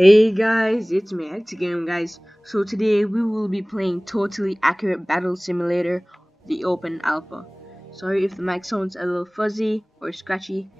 Hey guys, it's me, Game guys. So today we will be playing Totally Accurate Battle Simulator, the open alpha. Sorry if the mic sounds a little fuzzy or scratchy.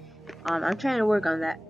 Um, I'm trying to work on that.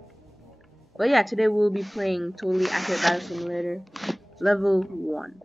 But yeah, today we'll be playing Totally Accurate Battle Simulator, level one.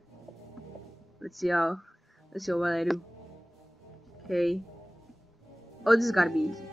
Let's see how, let's see what I do. Okay. Oh, this has gotta be easy.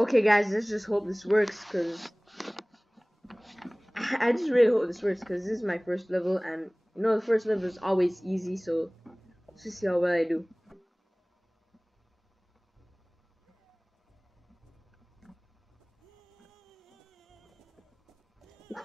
Okay, guys, let's just hope this works, because I just really hope this works, because this is my first level, and you know the first level is always easy, so let's just see how well I do.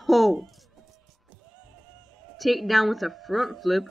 Whoa! Take down with a front flip.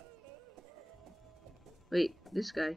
Wait, this guy.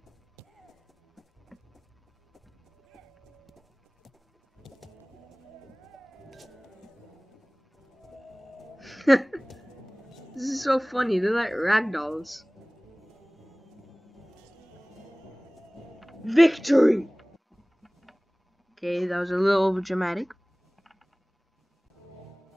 Is so funny. They're like ragdolls. Victory! Okay, that was a little over dramatic.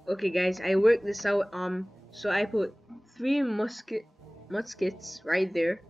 Okay, guys, I worked this out. Um, so I put three musket muskets right there,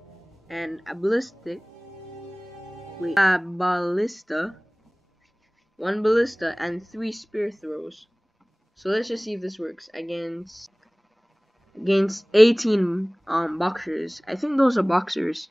and a ballistic. Wait, a ballista, one ballista, and three spear throws. So let's just see if this works against against 18 um boxers. I think those are boxers.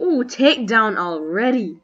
Ooh, takedown already.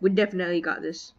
We definitely got this.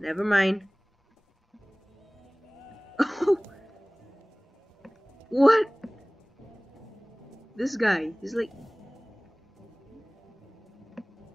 Never mind. What? This guy, he's like...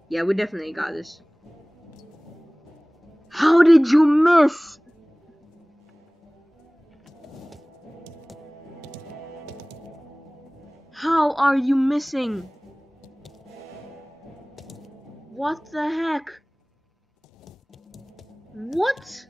Yeah, we definitely got this. How did you miss? How are you missing? What the heck? What?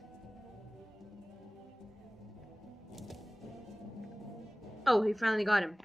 Oh, he finally got him.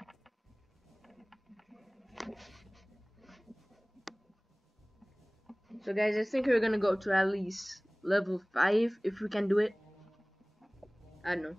So guys, I think we're gonna go to at least level 5 if we can do it. I don't know.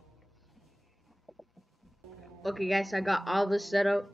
Okay guys, I got all this set up.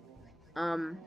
Um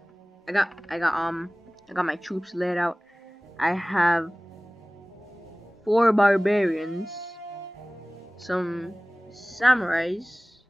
I got I got um I got my troops laid out. I have four barbarians, some samurais,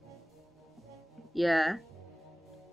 yeah.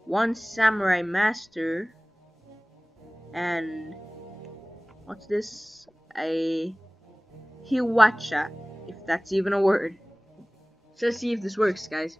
One samurai master. And what's this? A Hiwacha, if that's even a word. So let's see if this works, guys.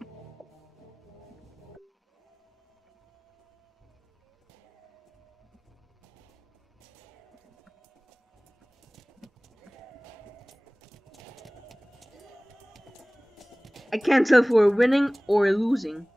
I can't tell if we're winning or losing.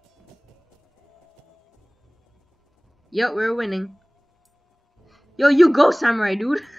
Yep, we're winning. Yo, you go, Samurai, dude.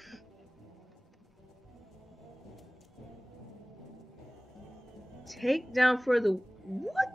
Take down for the... What?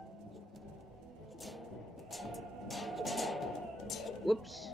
Whoops.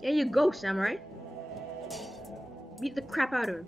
There you go, Samurai. Beat the crap out of him.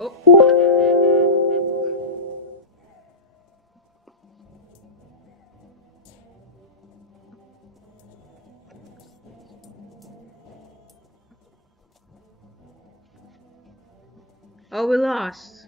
Oh. Oh, we lost.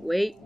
Wait.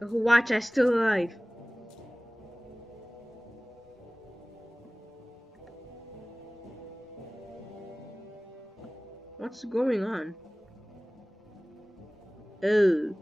Oh, watch, I'm still alive. What's going on? Oh.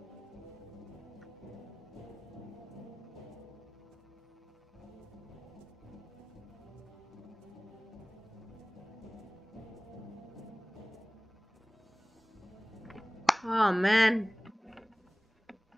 Oh man.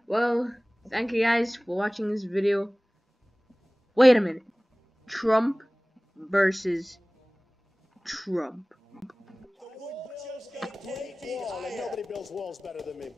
Well, thank you guys for watching this video. Wait a minute. Trump versus Trump. Just got 20 feet wall, nobody builds walls better than me.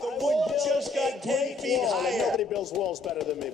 The wood just got 10 feet wall, and nobody builds walls better than me.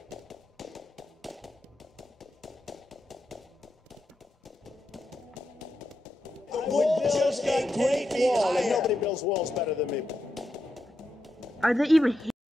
The wood just got 10 feet wall, and nobody builds walls better than me. Are they even